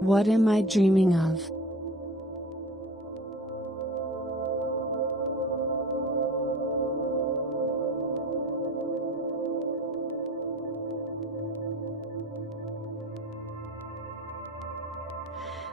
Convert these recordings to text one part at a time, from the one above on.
What am I dreaming of?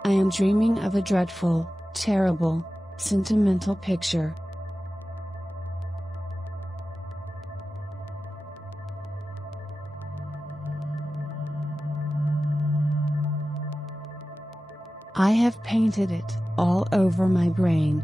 I am dreaming of a dreadful, terrible, sentimental picture. I have painted it all over my brain.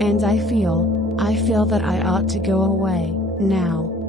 And I feel, I feel that I ought to go away, now.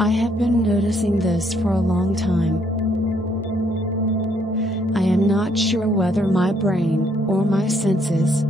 I have been noticing this for a long time. I am not sure whether my brain, or my senses,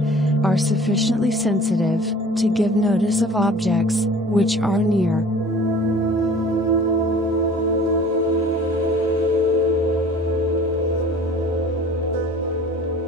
are sufficiently sensitive to give notice of objects which are near.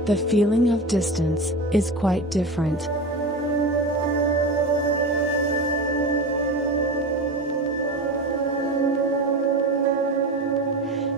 The feeling of distance is quite different.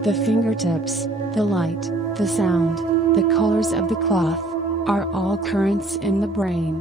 The fingertips, the light, the sound, the colors of the cloth, are all currents in the brain.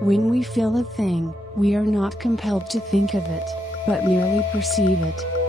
When we feel a thing, we are not compelled to think of it, but merely perceive it.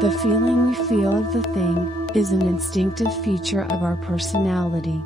The feeling we feel of the thing, is an instinctive feature of our personality.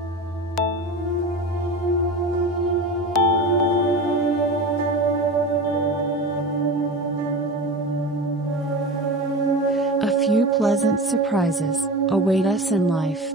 A few pleasant surprises await us in life.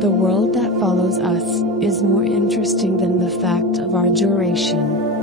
The world that follows us is more interesting than the fact of our duration.